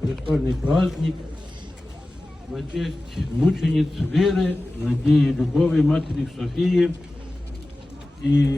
престольный праздник на честь мучениц віри, надії, любові Матері Софії. І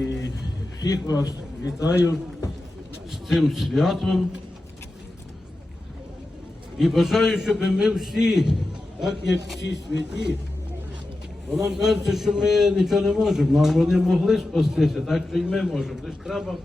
всіх вас вітаю з цим святом. І бажаю, щоб ми всі, так як всі святі, бо нам кажеться, що ми нічого не можемо, а вони могли спастися, так що і ми можемо. Лише треба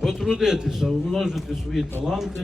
потрудитися, умножити свої таланти,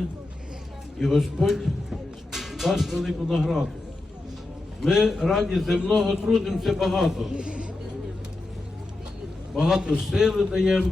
і Господь дасть велику награду. Ми раді земного трудимося багато. Багато сили даємо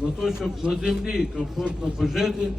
на те, щоб на землі комфортно пожити,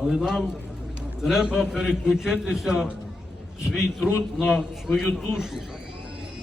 але нам треба переключитися свій труд на свою душу,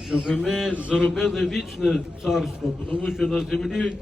щоб ми заробили вічне царство, тому що на землі,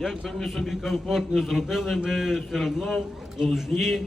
як би ми собі комфортно зробили, ми все одно повинні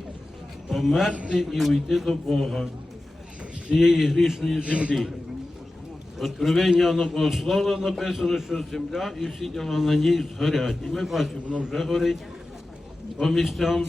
померти і уйти до Бога з цієї грішної землі. Откровення Іоанна Богослова написано, що земля і всі діла на ній згорять. І ми бачимо, воно вже горить по місцям.